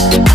Bye.